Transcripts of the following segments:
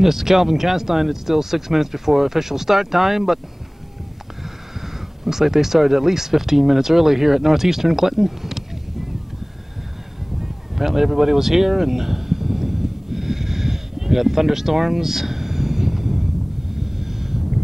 This is Calvin Castine. It's still six minutes before official start time, but looks like they started at least 15 minutes early here at Northeastern Clinton. Apparently everybody was here and we got thunderstorms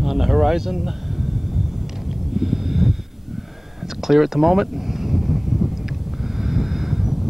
on the horizon. It's clear at the moment.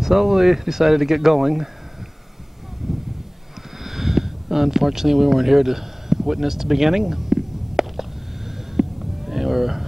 So we decided to get going. Unfortunately, we weren't here to witness the beginning. And we're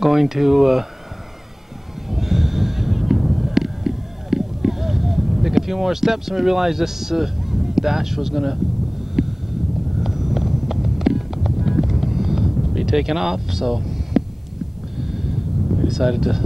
going to uh, take a few more steps and we realized this uh, dash was going to be taken off, so we decided to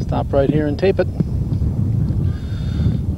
stop right here and tape it.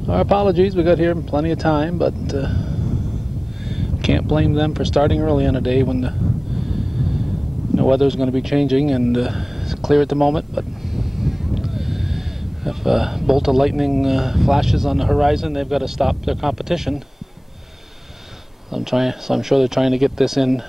Our apologies, we got here in plenty of time, but uh, can't blame them for starting early on a day when the know, weather's going to be changing and uh, it's clear at the moment, but if a bolt of lightning uh, flashes on the horizon, they've got to stop their competition. I'm trying, so I'm sure they're trying to get this in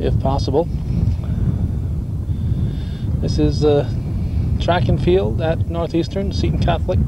if possible. This is uh, track and field at Northeastern, Seton Catholic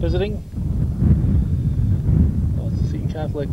visiting. Both Seton Catholic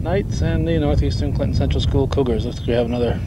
Knights and the Northeastern Clinton Central School Cougars. Looks like we have another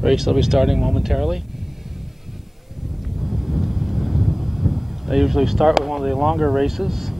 race that'll be starting momentarily. They usually start with one of the longer races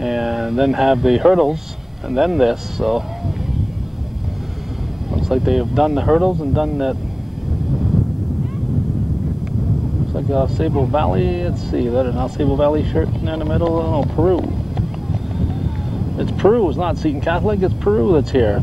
and then have the hurdles and then this, so looks like they have done the hurdles and done that uh, Sable Valley. Let's see, is that an AuSable Valley shirt in the middle? Oh, Peru. It's Peru. It's not Seton Catholic. It's Peru that's here.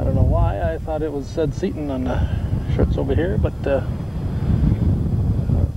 I don't know why. I thought it was said Seton on the shirts over here, but uh,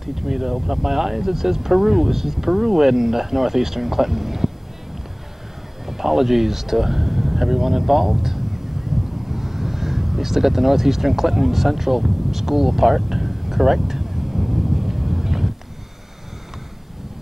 teach me to open up my eyes. It says Peru. This is Peru in northeastern Clinton. Apologies to everyone involved. At least I got the northeastern Clinton Central School apart correct.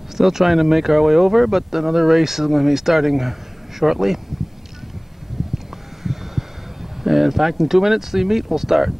Still trying to make our way over, but another race is going to be starting shortly. In fact, in two minutes, the meet will start.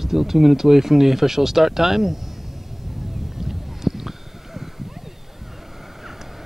Still two minutes away from the official start time.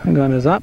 Gun is up.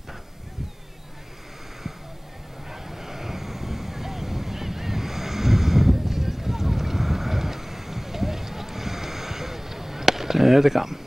There they come.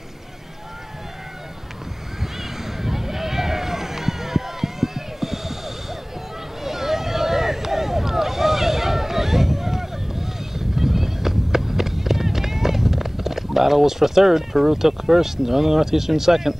Battle was for third. Peru took first and the Northeastern second.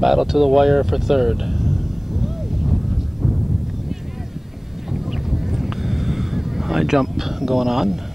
Battle to the wire for third. High jump going on.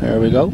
There we go.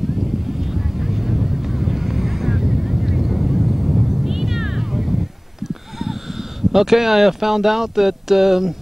Okay, I have found out that um,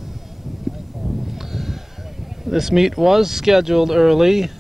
this meet was scheduled early,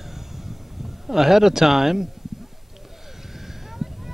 ahead of time,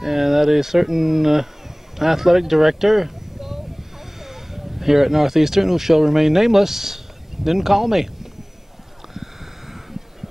and that a certain uh, athletic director here at Northeastern, who shall remain nameless, didn't call me.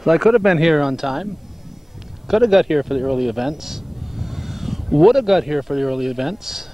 So I could have been here on time. Could have got here for the early events. Would have got here for the early events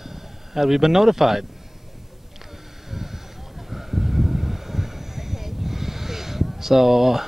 had we been notified. So uh,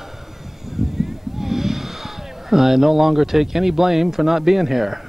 I no longer take any blame for not being here.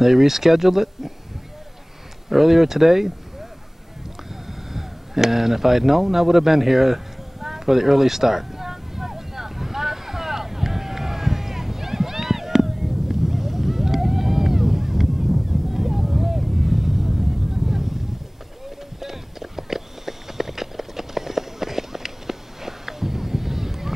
They rescheduled it earlier today. And if I'd known, I would have been here for the early start.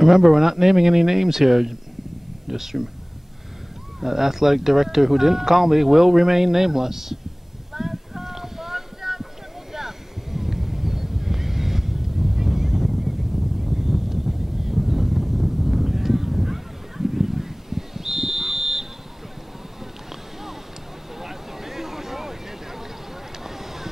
Remember, we're not naming any names here. Just that athletic director who didn't call me will remain nameless.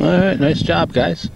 All right, nice job, guys.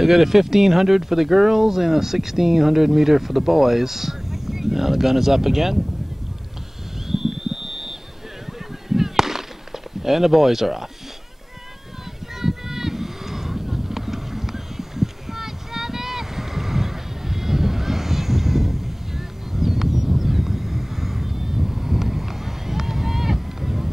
We got a 1500 for the girls and a 1600 meter for the boys. Now the gun is up again. And the boys are off.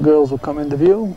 the girls will come into view.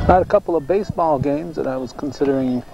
I had a couple of baseball games that I was considering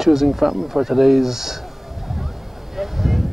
choosing from for today's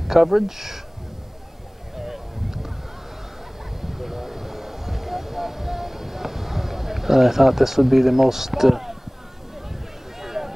coverage. And I thought this would be the most uh,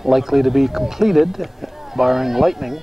likely to be completed, barring lightning.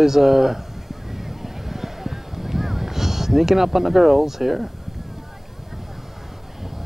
Boys are sneaking up on the girls here.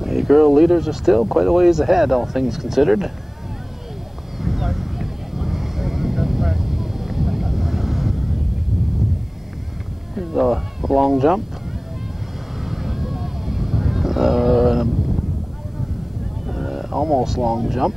The girl leaders are still quite a ways ahead, all things considered. There's a long jump. Uh, uh, almost long jump.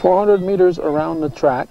400 meters around the track.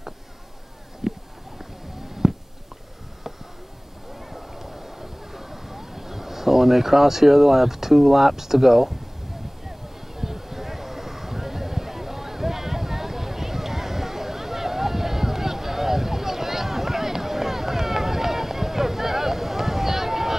So when they cross here, they'll have two laps to go.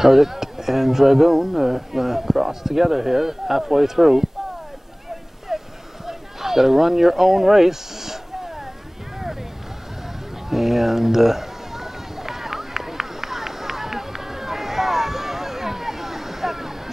Arctic and Dragoon are going to cross together here halfway through. Got to run your own race. And uh,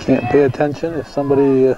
can't pay attention if somebody uh,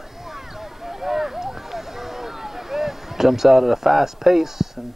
jumps out at a fast pace and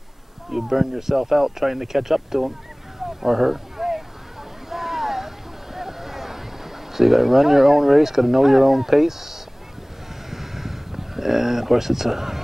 you burn yourself out trying to catch up to him or her. So you got to run your own race, got to know your own pace. And of course, it's a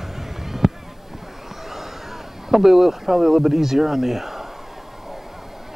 Probably a little, probably a little bit easier on the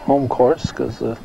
home course because uh,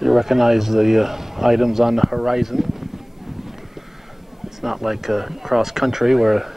you recognize the uh, items on the horizon. It's not like uh, cross country where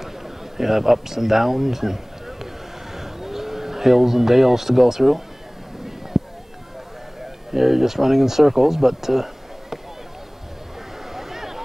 you have ups and downs and hills and dales to go through. Here you're just running in circles, but uh,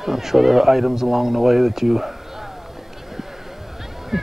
I'm sure there are items along the way that you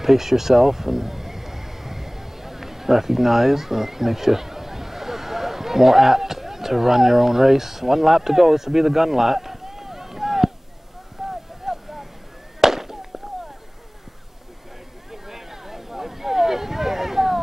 pace yourself and recognize. Uh, makes you more apt to run your own race. One lap to go. This will be the gun lap.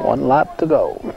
One lap to go.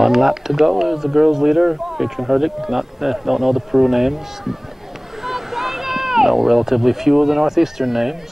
One lap to go is the girls' leader, Katrin Herdick. Not, eh, don't know the Peru names. Know relatively few of the Northeastern names.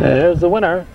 There's the winner.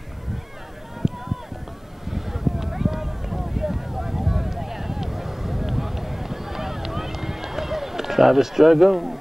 Travis Dragoon.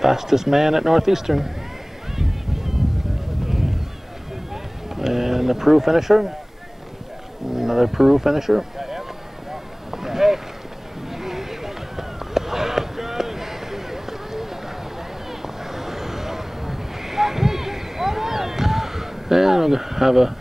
Fastest man at Northeastern. And the Peru finisher, Another Peru finisher. And we'll have a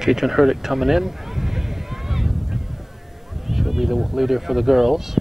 Katrin Herdick coming in. Leader for the girls.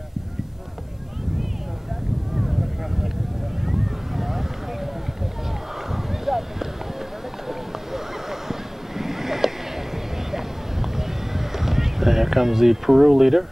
There comes the Peru leader.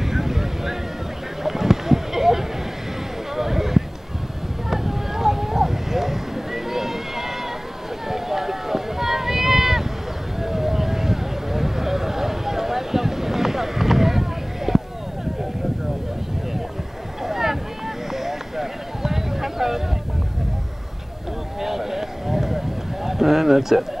And that's it.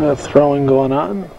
Uh, throwing going on.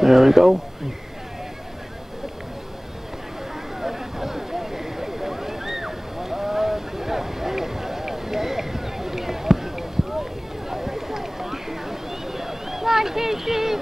There we go. Come on, Casey.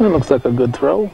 That looks like a good throw.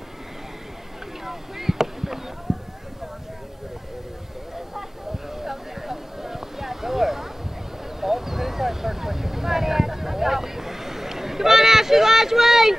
Come on, Ashley, last way.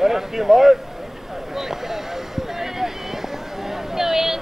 Let's do Mark. Go in.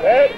Set.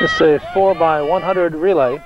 This is a 4 by 100 relay.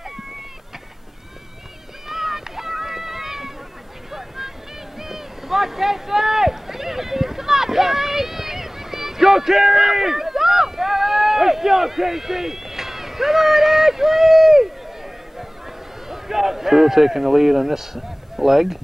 Come on, Casey. Come on, Casey. Go, Carrie! Go. Let's go, Casey! Come on, Ashley. Peru taking the lead on this leg.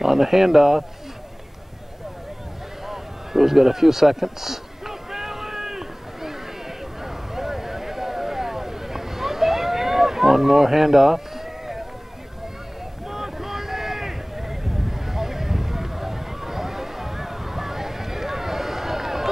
On the handoff, Crew's got a few seconds. One more handoff.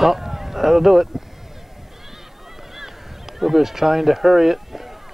Oh, that'll do it. Luger's trying to hurry it,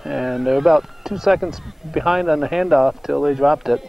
and they're about two seconds behind on the handoff till they dropped it.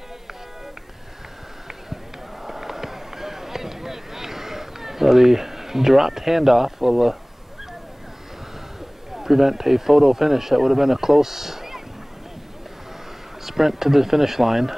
So the dropped handoff will uh, prevent a photo finish. That would have been a close sprint to the finish line,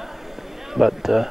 but uh,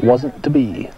wasn't to be.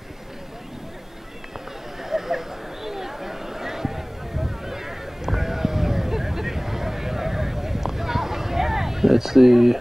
It's the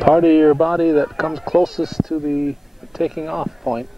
part of your body that comes closest to the taking off point.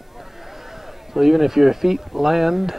So even if your feet land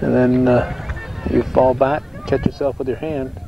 and then uh, you fall back, catch yourself with your hand,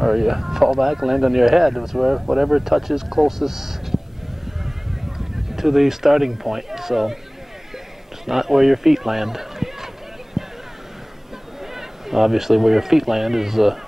or you fall back, land on your head, it's where whatever touches closest to the starting point. So it's not where your feet land. Obviously, where your feet land is uh,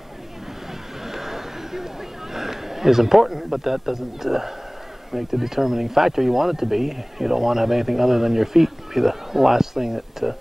is important, but that doesn't uh, make the determining factor you want it to be. You don't want to have anything other than your feet be the last thing that uh,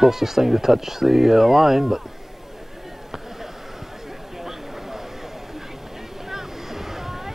closest thing to touch the uh, line, but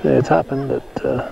it's happened that uh,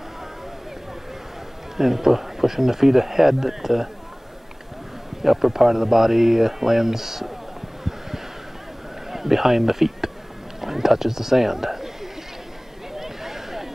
and pu- pushing the feet ahead that uh, the upper part of the body uh, lands behind the feet and touches the sand.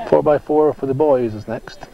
4x4 for the boys is next.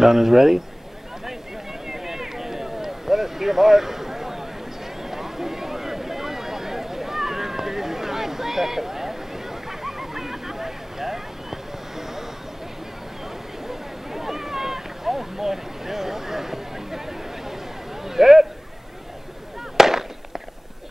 Gun is ready. Let us see mark.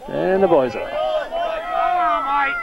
And the boys are. Come on, Mike.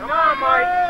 Come on, Mike.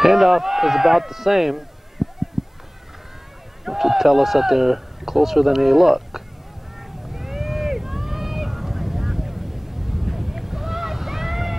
Handoff is about the same, which would tell us that they're closer than they look.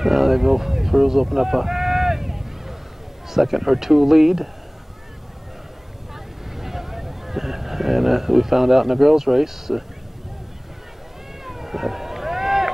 Now they go, Peru's open up a second or two lead. And uh, we found out in the girls' race, uh,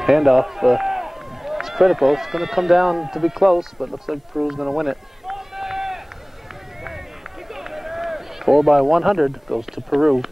handoff uh, is critical. It's going to come down to be close, but looks like Peru's going to win it. Four by 100 goes to Peru.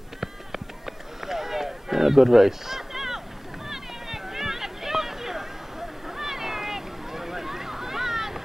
Yeah, good race.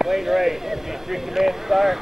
Lane race. Three command start.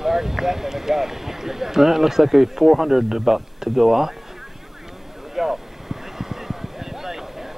Start set and gun. All right, looks like a 400 about to go off. Here we go.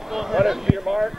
Let us see your mark.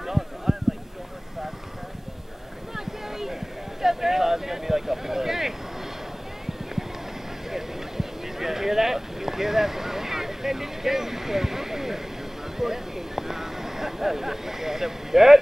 You hear that? You hear that? Good.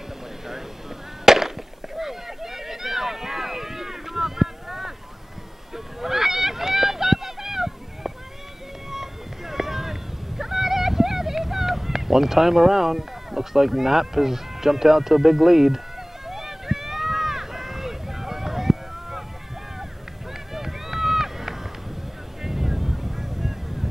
One time around, looks like Knapp has jumped out to a big lead.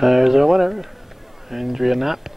There's our winner, Andrea Knapp.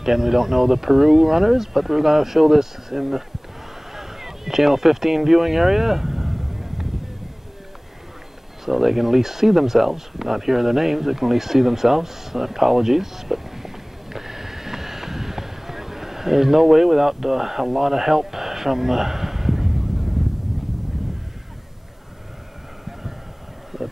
Again, we don't the Peru runners, but we're going to show this in the Channel 15 viewing area so they can at least see themselves. Not hear their names, they can at least see themselves. Apologies, but there's no way without uh, a lot of help from the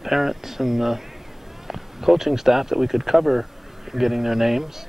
parents and the coaching staff that we could cover getting their names.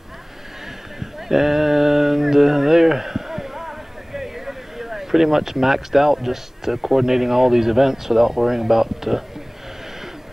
And uh, they're pretty much maxed out just uh, coordinating all these events without worrying about uh,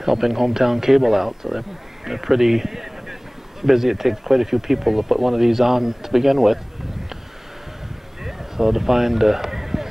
helping hometown cable out. So they're, they're pretty busy. It takes quite a few people to put one of these on to begin with. So to find uh,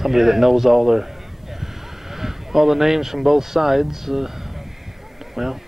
somebody that knows all their all the names from both sides, uh, well,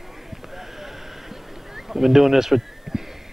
we've been doing this for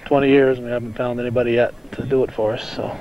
20 years and we haven't found anybody yet to do it for us. So.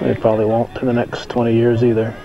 They probably won't in the next 20 years either.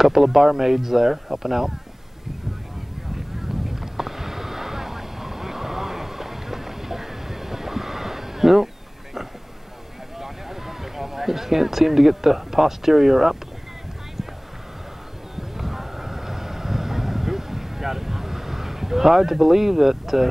couple of barmaids there helping out. No. Just can't seem to get the posterior up. Hard to believe that uh,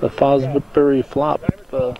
the Fosbury flop uh,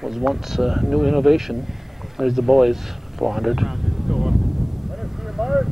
was once a new innovation. There's the boys, 400. Let us see your mark.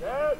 Good.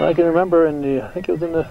I can remember in the, I think it was in the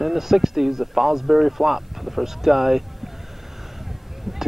in the 60s, the Fosbury flop, the first guy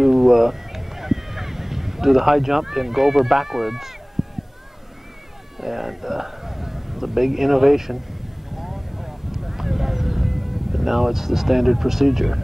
to uh, do the high jump and go over backwards. And uh, it was a big innovation. But now it's the standard procedure.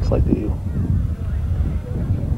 It's like the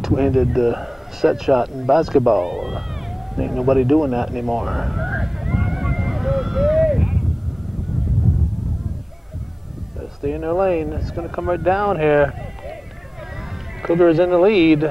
two-handed uh, set shot in basketball. Ain't nobody doing that anymore. Stay in their lane. It's gonna come right down here. Cougar's in the lead.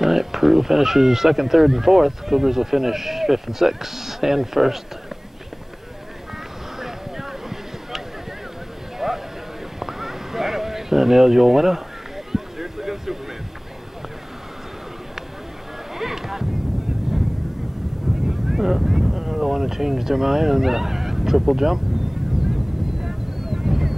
All right, Peru finishes second, third, and fourth. Cougars will finish fifth and sixth, and first. And there's your winner. Uh, they want to change their mind on the triple jump.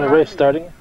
Your mark, go. Oh, we got a race starting.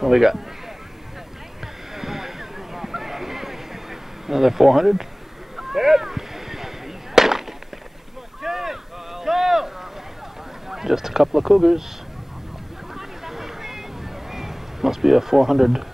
What we got? Another 400. Hit. Just a couple of cougars. Must be a 400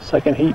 second heat.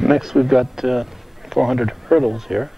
Next, we've got uh, 400 hurdles here.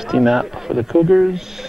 Christy Knapp for the Cougars.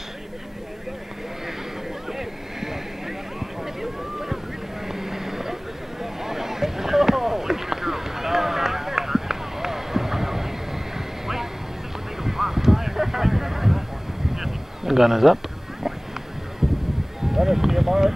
The gun is up. Let us see your mark.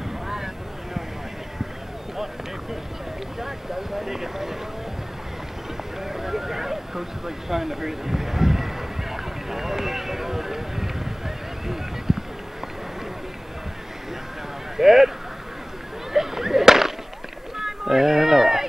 Coach is like trying to hurry them. Dead. And they're off.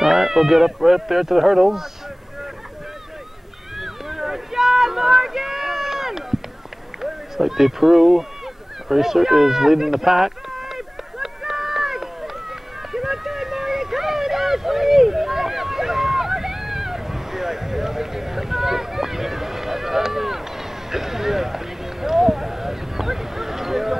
All right, we'll get up right there to the hurdles. Good job, Morgan! Looks like the Peru racer is leading the pack.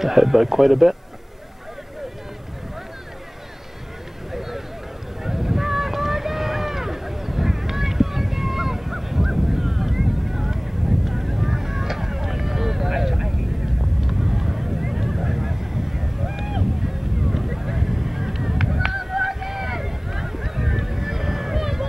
Ahead by quite a bit.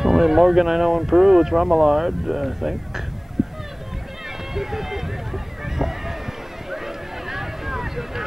Only Morgan I in it's Ramillard, I think.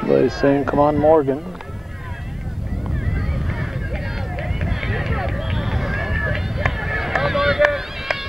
Everybody's saying, come on, Morgan.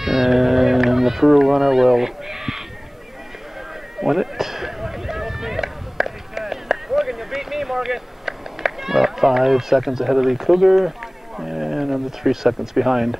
And the Peru runner will win it. Morgan, you beat me, Morgan. About five seconds ahead of the Cougar, and under three seconds behind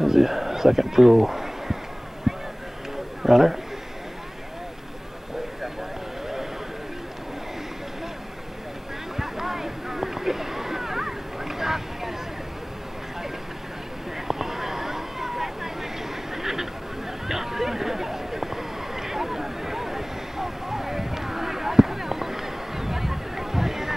is the second Peru runner.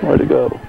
Where to go?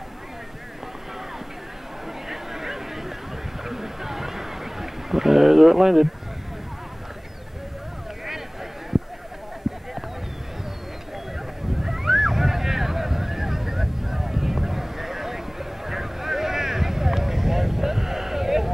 There's where it landed.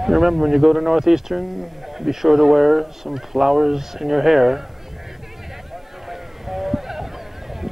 Remember when you go to Northeastern, be sure to wear some flowers in your hair.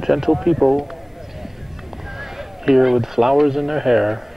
Gentle people here with flowers in their hair.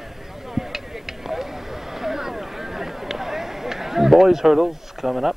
Boys hurdles coming up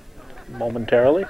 momentarily.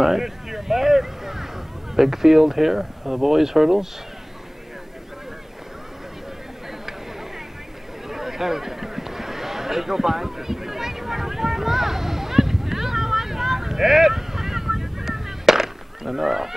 All right, Finish to your mark. big field here for the boys hurdles. Go. Go by. Dead. And they're off.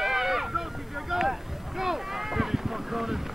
Looks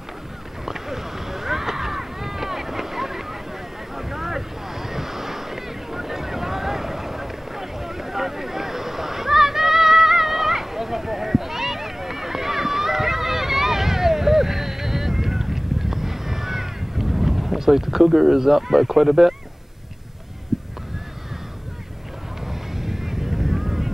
like the Cougar is up by quite a bit.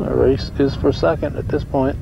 The race is for second at this point.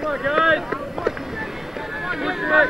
Come on, guys. Push it.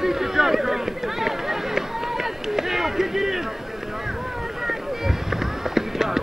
Good job, Carl. Now, kick it in. Good job.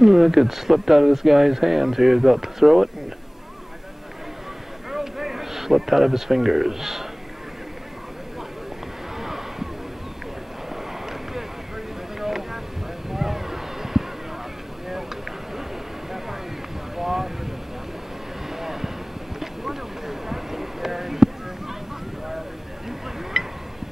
Look, it slipped out of this guy's hands. He was about to throw it and slipped out of his fingers.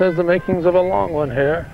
Has the makings of a long one here.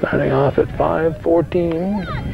Starting off at 514.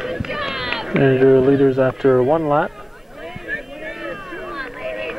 Good job. There's your leaders after one lap. Come on, ladies.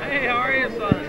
Hey, how are you, son?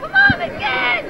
Come on, again.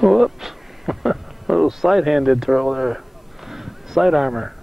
Whoops. Little side-handed throw uh, there. Side armor.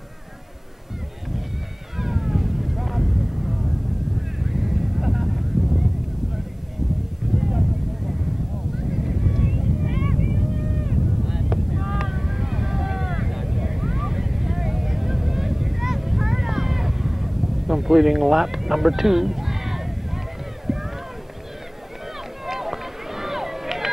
Completing lap number two.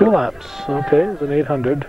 Two laps. Okay, it's an 800.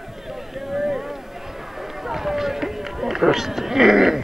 First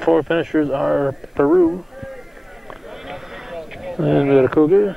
four finishers are Peru. And we got a Cougar.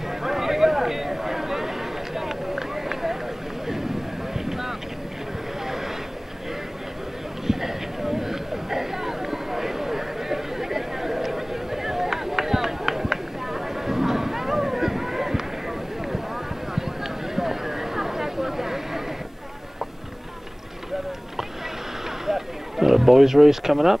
Got a boys race coming up.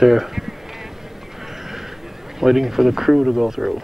They're waiting for the crew to go through.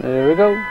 There we go.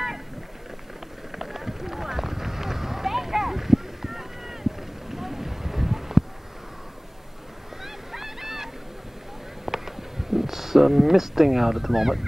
It's misting out at the moment.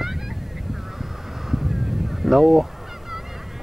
No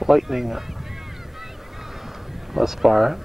lightning thus far.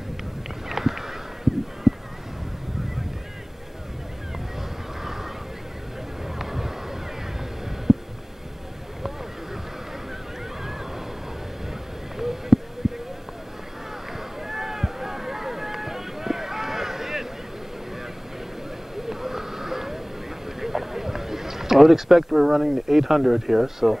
I would expect we're running the 800 here, so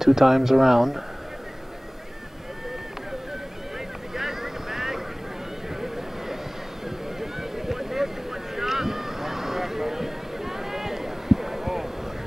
two times around.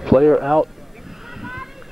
Player out.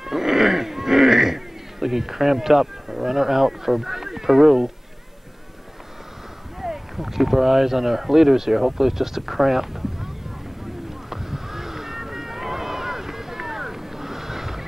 he cramped up. Runner out for Peru. We'll keep our eyes on our leaders here. Hopefully it's just a cramp.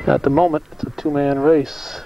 At the moment, it's a two-man race.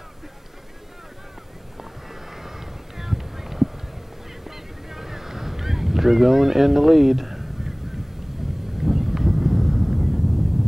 Dragoon in the lead.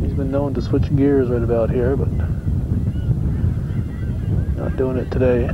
He's been known to switch gears right about here, but not doing it today.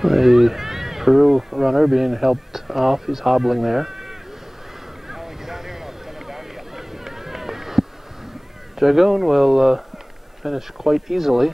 The Peru runner being helped off. He's hobbling there. Dragoon will uh, finish quite easily.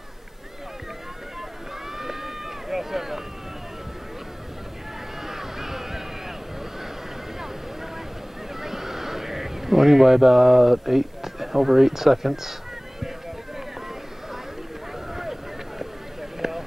Winning by about eight, over eight seconds.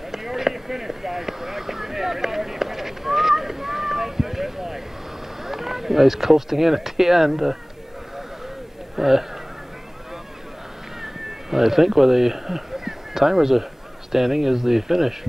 When you already finished, guys, when I give you that, when you already finished, right? That's the Guys coasting in at the end. Uh, uh, I think where the timers are standing is the finish.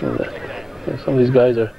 Some of these guys are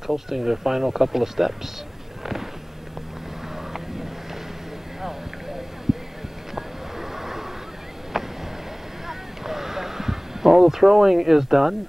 coasting their final couple of steps. All the throwing is done.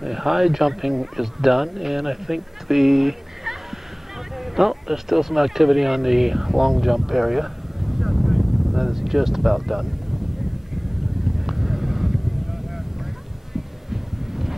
The high jumping is done, and I think the oh, there's still some activity on the long jump area. That is just about done.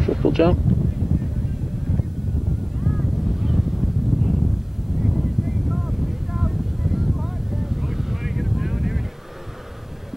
Triple jump.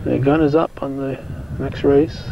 The gun is up on the next race.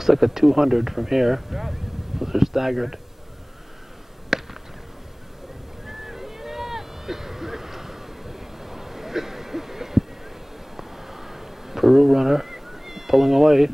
Looks like a 200 from here. So they're staggered. Peru runner pulling away.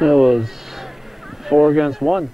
That was four against one.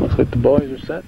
Looks like the boys are set.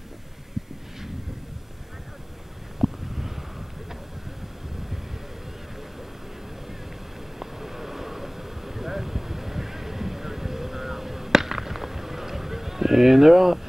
And they're off.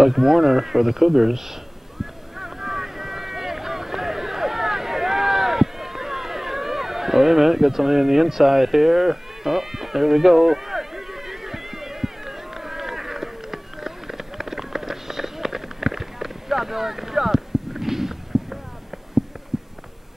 Like Warner for the Cougars. Wait a minute, got somebody on the inside here. Oh, there we go. Good job, Miller. Good job.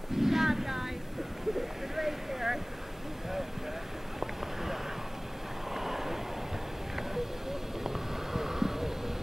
Good job, guys. Good race there.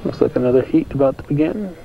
Looks like another heat about to begin.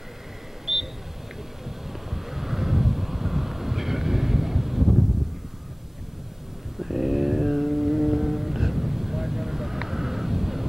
And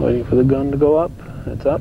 waiting for the gun to go up. It's up.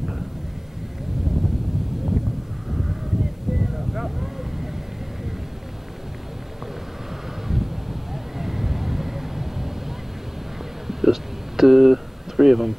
Just uh, three of them.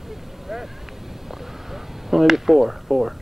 Well, maybe four. Four.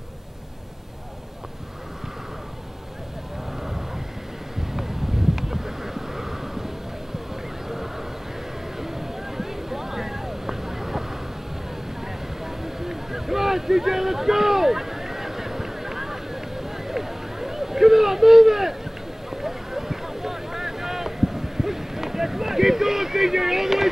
Come on, TJ, let's go!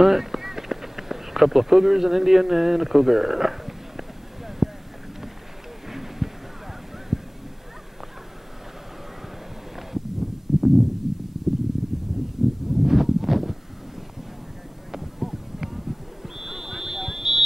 Alright. A couple of Indian, and a cougar.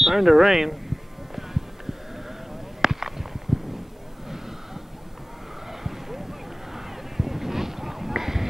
Starting to rain.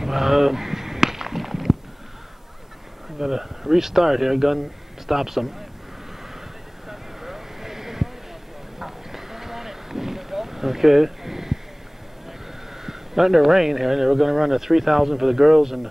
Uh, I gotta restart here. Gun stops them. Okay. Starting to rain here, and they were going to run a 3,000 for the girls and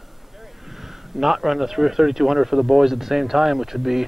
not run the 3,200 for the boys at the same time, which would be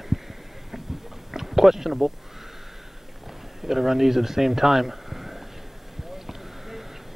questionable. You got to run these at the same time.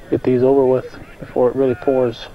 Get these over with before it really pours.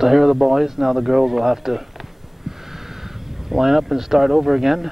So here are the boys. Now the girls will have to line up and start over again.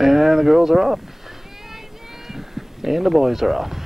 And the girls are off. And the boys are off.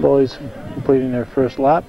Boys completing their first lap.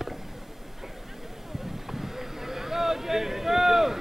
Go, James, go!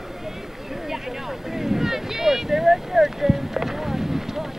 Stay right there, James. Come on. Come on.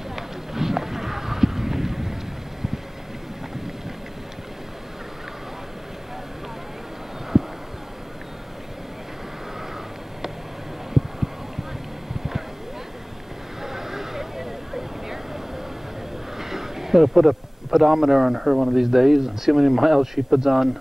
I'm gonna put a pedometer on her one of these days and see how many miles she puts on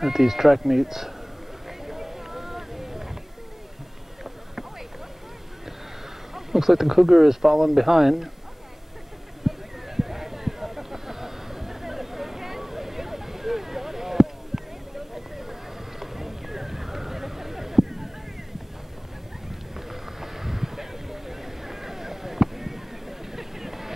at these track meets. Looks like the cougar is falling behind.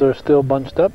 Are still bunched up.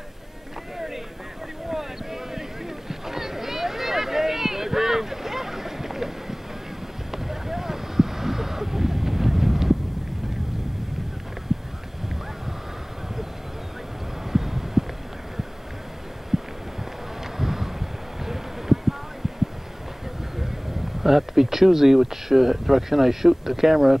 I have to be choosy which uh, direction I shoot the camera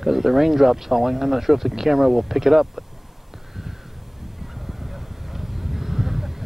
because of the raindrops falling. I'm not sure if the camera will pick it up. But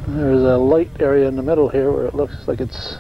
there's a light area in the middle here where it looks like it's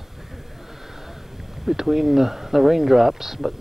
between the, the raindrops, but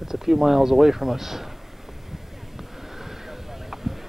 it's a few miles away from us.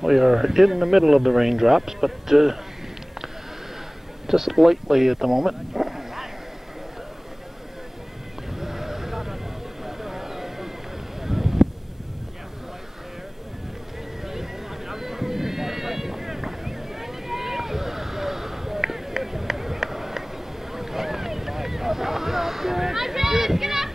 We are in the middle of the raindrops, but uh, just lightly at the moment.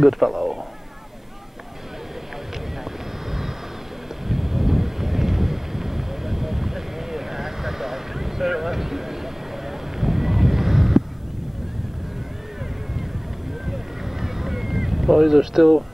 good fellow. Boys are still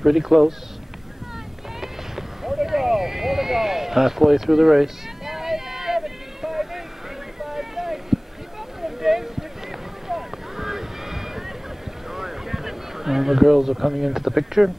pretty close. Halfway through the race. The girls are coming into the picture.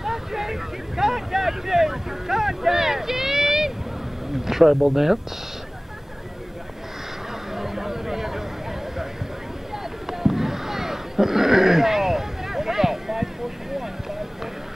Come, James. Keep contact, James. Keep Come on, contact. Gene! Tribal dance. More to go. More to go. Five forty-one, five forty-two.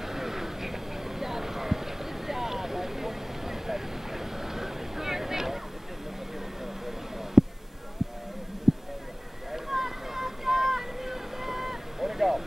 More to go.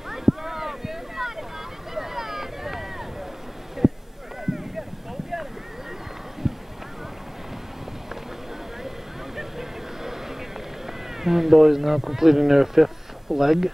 And boys now completing their fifth leg.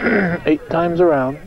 Eight times around.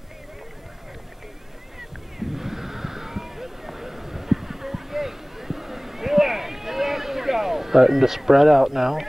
Starting to spread out now.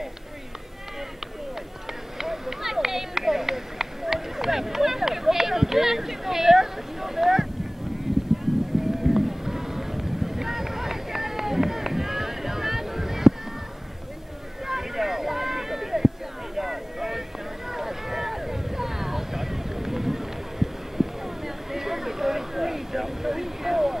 Here we go.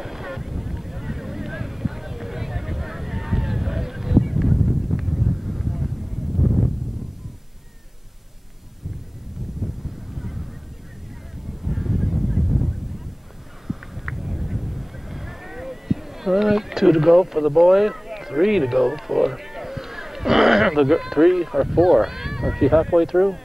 Alright, two to go for the boy, three to go for the three or four. Are she halfway through?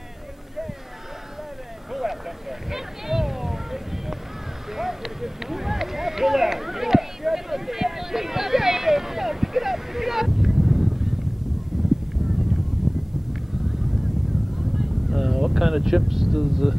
Uh, what kind of chips does uh,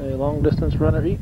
a long distance runner eat?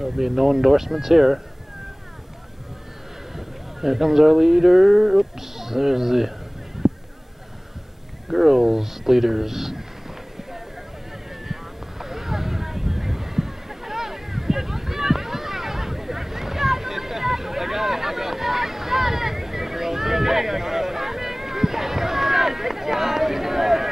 There'll be no endorsements here. Here comes our leader. Oops, there's the girls' leaders.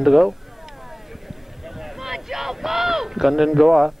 One to go. Come on, Joe, go! Gun didn't go off,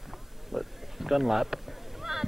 but gun lap. Come on.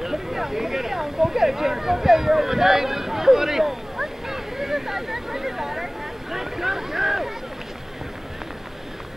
Good. Go, get it, James. Go get it. You're over there.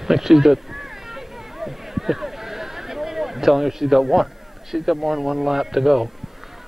I she's got. Telling her she's got one. She's got more than one lap to go.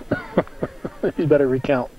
you better recount.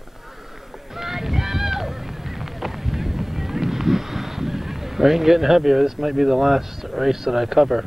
Rain getting heavier. This might be the last race that I cover.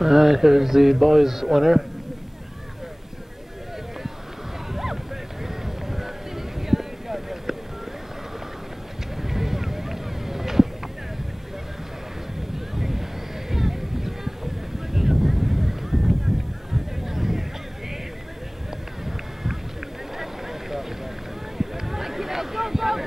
Alright, here's the boys' winner.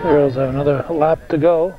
Girls have another lap to go.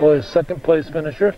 Boys, second place finisher.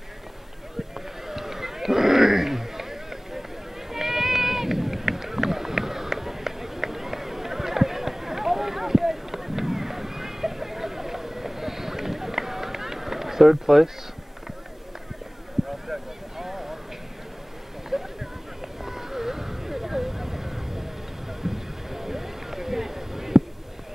Third place.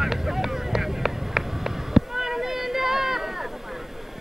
Come on, Amanda.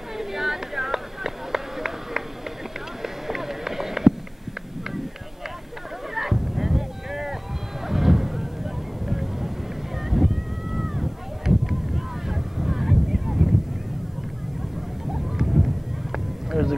Good job, Joe.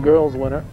girls winner.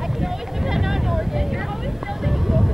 I can always depend on Oregon. You're always building a good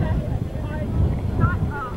Shut up.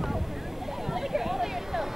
Look at all yourself.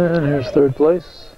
And here's third place.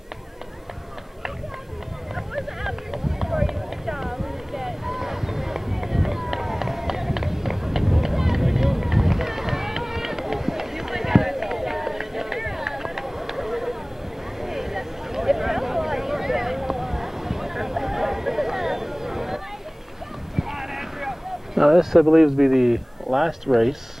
Now this I believe to be the last race.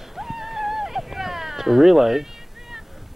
Relay.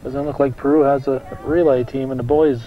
Doesn't look like Peru has a relay team in the boys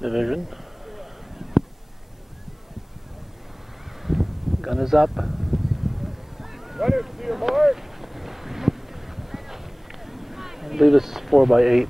division. Gun is up. Runners to your mark. I believe it's four by eight.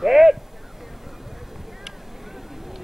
Set.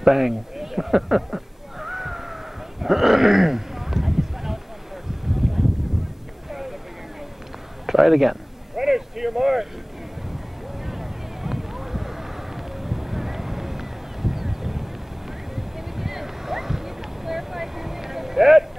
Bang. Try it again. Runners to your mark. Set.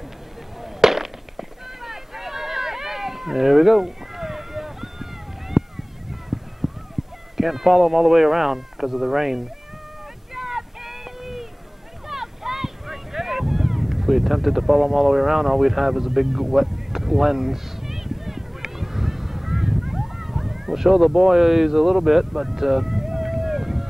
There we go. Can't follow them all the way around because of the rain. We attempted to follow them all the way around, all we'd have is a big wet lens. We'll show the boys a little bit, but uh,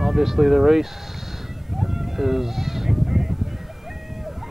obviously the race is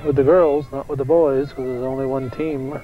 with the girls, not with the boys, because there's only one team.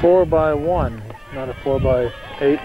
4 by 1, not a 4 by 8,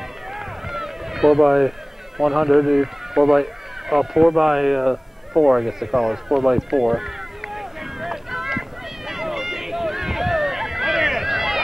4 by 100, uh, 4 by, uh, 4 by uh, 4, I guess they call it, 4 by 4.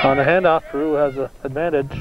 On the handoff, Peru has an advantage.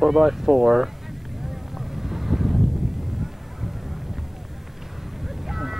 4 by 4.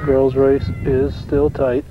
Girls race is still tight.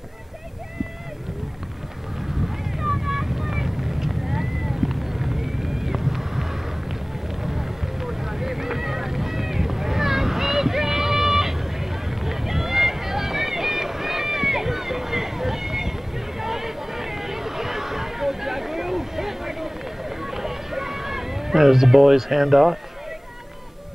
There's the boys' handoff.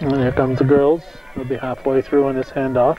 And here comes the girls. They'll be halfway through in this handoff.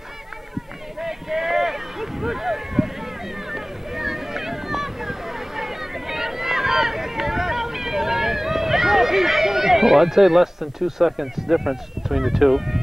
Well, I'd say less than two seconds difference between the two.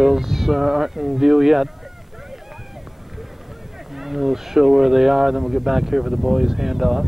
Girls uh, aren't in view yet. We'll show where they are, then we'll get back here for the boys' handoff.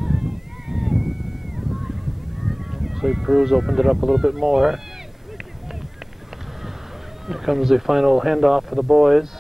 So Peru's opened it up a little bit more. Here comes the final handoff for the boys.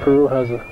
Peru has a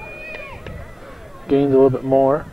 gained a little bit more.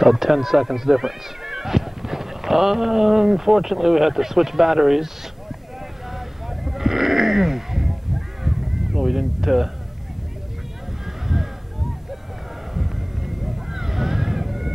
About 10 seconds difference. Unfortunately, we had to switch batteries. well, we didn't. Uh,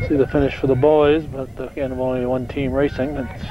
see the finish for the boys, but again, only one team racing. It's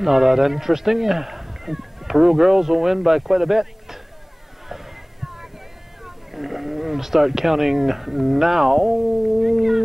Not that interesting. Peru girls will win by quite a bit. Mm, Start counting now.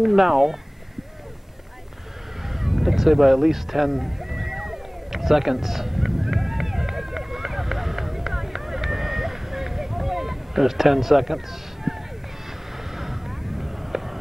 Now. I'd say by at least 10 seconds. There's 10 seconds.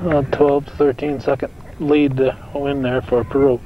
Uh, 12 to 13 second lead to win there for Peru.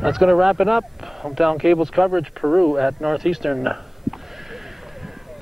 That's going to wrap it up. Hometown Cables coverage, Peru at Northeastern.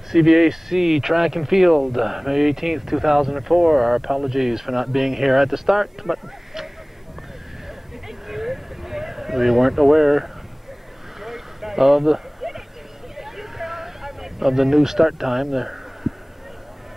CVAC Track and Field, May 18th, 2004. Our apologies for not being here at the start, but we weren't aware of the of the new start time. They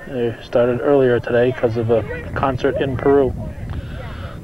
they started earlier today because of a concert in Peru.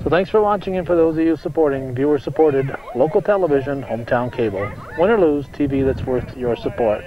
So thanks for watching and for those of you supporting viewer supported local television, hometown cable. Win or lose, TV that's worth your support.